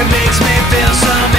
It makes me feel so